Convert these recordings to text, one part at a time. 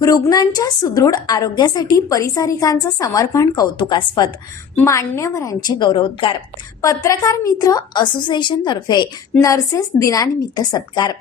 रुग्णांच्या सुदृढ आरोग्यासाठी परिचारिकांचं समर्पण कौतुकास्पद मान्यवरांचे गौरवोद्गार. पत्रकार मित्र असोसिएशन तर्फे नर्सेस दिनानिमित्त सत्कार.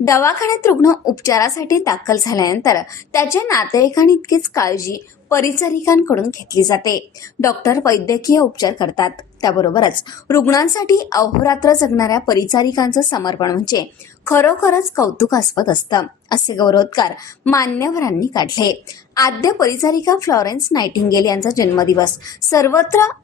दवाखान्यात रुग्ण उपचारासाठी दाखल झाल्यानंतर त्याच्या नातेवाईकांनी इतकीच काळजी परिचारिकांकडून घेतली जाते. डॉक्टर वैद्यकीय उपचार करतात. त्याबरोबरच रुग्णांसाठी अहोरात्र जगणाऱ्या परिचारिकांचं समर्पण म्हणजे खरोखरच कौतुकास्पद असतं असे गौरवोद्गार मान्यवरांनी काढले. आद्य परिचारिका फ्लॉरेन्स नायटिंगेल यांचा जन्मदिवस सर्वत्र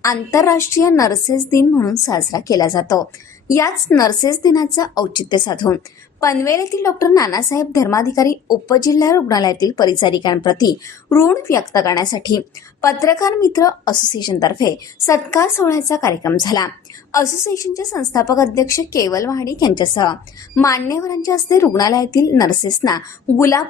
आंतरराष्ट्रीय नर्सेस दिन म्हणून साजरा केला जातो. याच नर्सेस दिनाचं औचित्य साधून पनवेल येथील डॉक्टर नानासाहेब धर्माधिकारी उपजिल्हा रुग्णालयातील परिचारिकांप्रती ऋण व्यक्त करण्यासाठी पत्रकार मित्र असोसिएशनतर्फे सत्कार सोहळ्याचा कार्यक्रम झाला. असोसिएशनचे संस्थापक अध्यक्ष केवल महाडिक यांच्यासह मान्यवरांच्या हस्ते रुग्णालयातील नर्सेसना गुलाब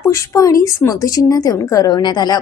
पुष्प आणि स्मृतिचिन्ह देऊन गौरवण्यात आलं.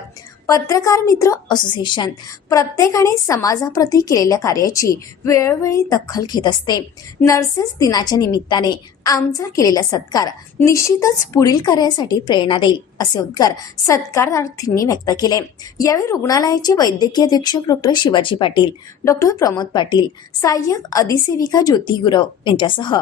पत्रकार मित्र असोसिएशन प्रत्येकाने समाजाप्रती केलेल्या कार्याची वेळोवेळी दखल घेत असते. नर्सेस दिनाच्या निमित्ताने आमचा केलेला सत्कार निश्चितच पुढील कार्यासाठी प्रेरणा देईल असे उद्गार सत्कारार्थींनी व्यक्त केले. यावेळी रुग्णालयाचे वैद्यकीय अधीक्षक डॉक्टर शिवाजी पाटील डॉक्टर प्रमोद पाटील सहाय्यक अधिसेविका ज्योती गुरव यांच्यासह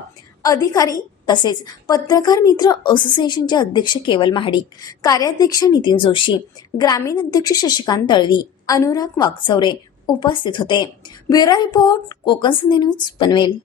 अधिकारी तसेच पत्रकार मित्र असोसिएशनचे अध्यक्ष केवल महाडिक कार्याध्यक्ष नितीन जोशी ग्रामीण अध्यक्ष शशिकांत दळवी अनुराग वागचौरे उपस्थित होते. Bureau report Konkan news Panvel.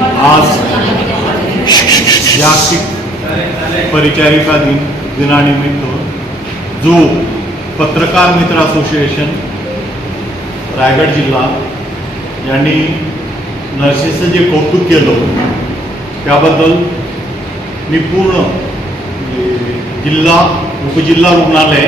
आज जागतिक परिचारिका दिन दिनानिमित्त जो पत्रकार मित्र असोसिएशन रायगड जिल्हा यांनी नर्सेसचं जे कौतुक केलं त्याबद्दल मी पूर्ण म्हणजे जिल्हा उपजिल्हा रुग्णालय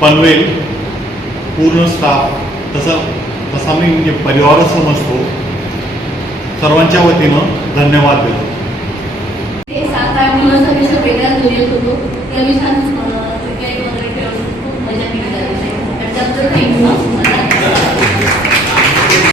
पनवेल पूर्ण स्टाफ तसं तसा मी म्हणजे परिवारच समजतो. सर्वांच्या वतीनं धन्यवाद देतो. ते होतो. रवी विषयात